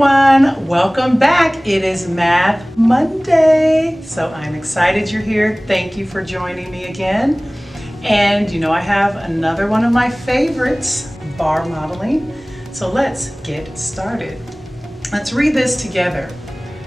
everyone. Welcome back. It is Math Monday. So I'm excited you're here. Thank you for joining me again. And you know, I have another one of my favorites, bar modeling. So let's get started. Let's read this together.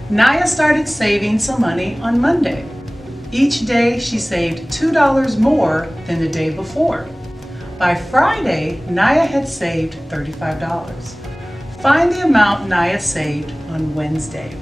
Nya started saving some money on Monday. Each day she saved $2 more than the day before. By Friday, Nya had saved $35. Find the amount Nya saved on Wednesday.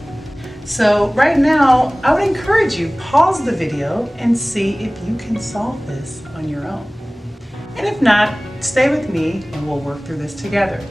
So right now, I would encourage you, pause the video and see if you can solve this on your own. And if not, stay with me and we'll work through this together.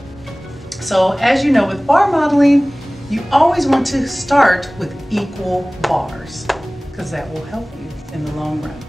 So as you know, with bar modeling, you always want to start with equal bars because that will help you in the long run.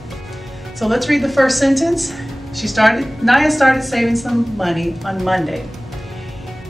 So let's read the first sentence. She started, Nya started saving some money on Monday.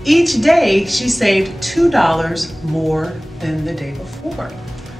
Each day she saved $2 more than the day before.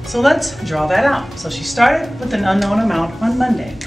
So let's draw that out. So she started with an unknown amount on Monday.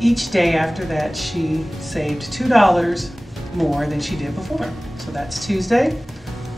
Each day after that she saved $2 more than she did before. So that's Tuesday.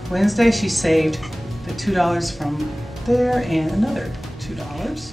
Wednesday she saved the $2 from there and another $2.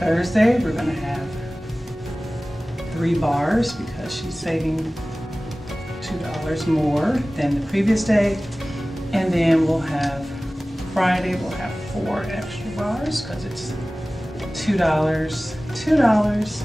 Thursday we're gonna have three bars because she's saving $2 more than the previous day. And then we'll have Friday, we'll have four extra bars because it's $2, $2, $2,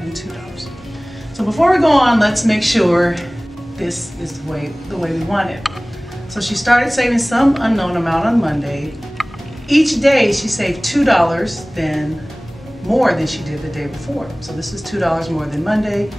and $2. So before we go on, let's make sure this is the way, the way we want it. So she started saving some unknown amount on Monday. Each day she saved $2 then more than she did the day before. So this is $2 more than Monday,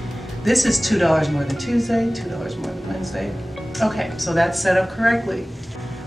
this is $2 more than Tuesday, $2 more than Wednesday. Okay, so that's set up correctly.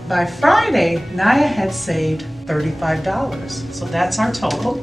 By Friday, Nya had saved $35. So that's our total.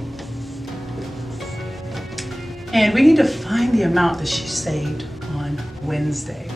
And we need to find the amount that she saved on Wednesday.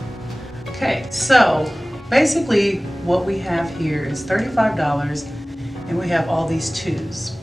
Okay, so basically what we have here is $35 and we have all these twos.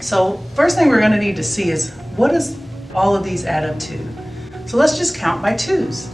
So first thing we're gonna need to see is what does all of these add up to? So let's just count by twos.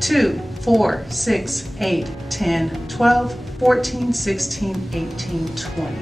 2, 4, 6, 8, 10, 12, 14, 16, 18, 20.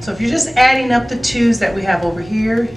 So if you're just adding up the twos that we have over here,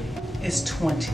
it's 20.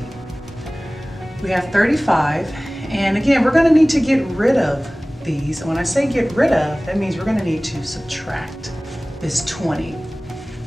We have 35, and again, we're gonna need to get rid of these. And when I say get rid of, that means we're gonna need to subtract this 20.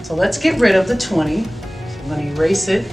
So let's get rid of the 20. So I'm gonna erase it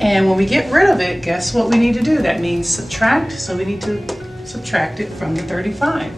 and when we get rid of it, guess what we need to do? That means subtract, so we need to subtract it from the 35.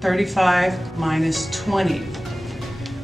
35 minus 20.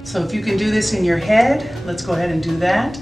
So if you can do this in your head, let's go ahead and do that.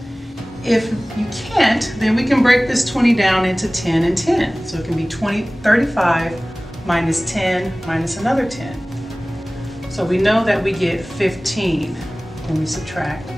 If you can't, then we can break this 20 down into 10 and 10. So it can be 20, 35 minus 10 minus another 10. So we know that we get 15 when we subtract.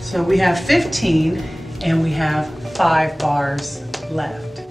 So we have 15 and we have five bars left.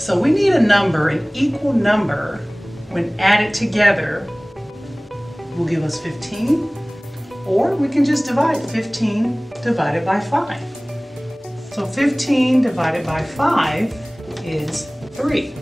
So we need a number, an equal number, when added together will give us 15, or we can just divide 15 divided by 5. So 15 divided by 5 is 3.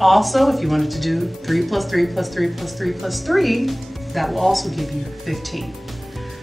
Also, if you wanted to do 3 plus 3 plus 3 plus 3 plus 3, that will also give you 15.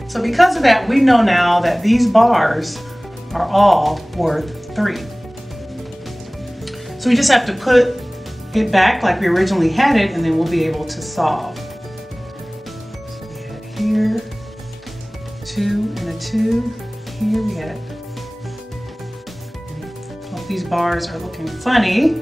So because of that, we know now that these bars are all worth three. So we just have to put it back like we originally had it and then we'll be able to solve. So we had here, two and a two. Here we had, hope these bars are looking funny.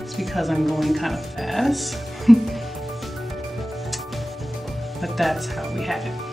It's because I'm going kind of fast. but that's how we had it.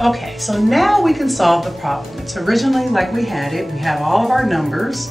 Okay, so now we can solve the problem. It's originally like we had it. We have all of our numbers.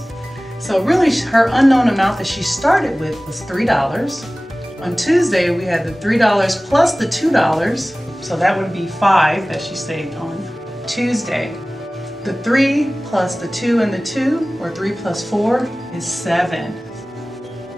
So really her unknown amount that she started with was $3. On Tuesday, we had the $3 plus the $2. So that would be five that she saved on Tuesday. The three plus the two and the two, or three plus four, is seven,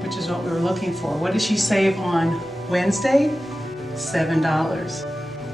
which is what we were looking for. What did she save on Wednesday? $7.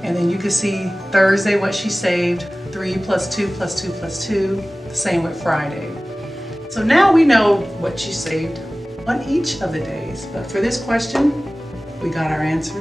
And then you can see Thursday what she saved, 3 plus 2 plus 2 plus 2, the same with Friday. So now we know what she saved on each of the days. But for this question, we got our answer,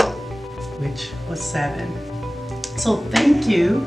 which was seven. So thank you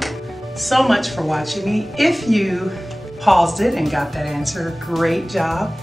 so much for watching me. If you paused it and got that answer, great job.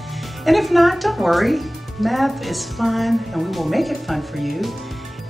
And if not, don't worry. Math is fun and we will make it fun for you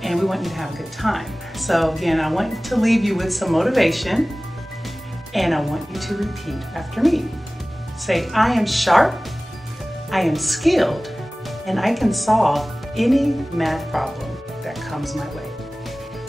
and we want you to have a good time. So again, I want to leave you with some motivation and I want you to repeat after me. Say, I am sharp, I am skilled, and I can solve any math problem that comes my way.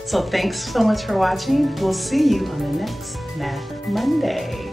So thanks so much for watching. We'll see you on the next Math Monday.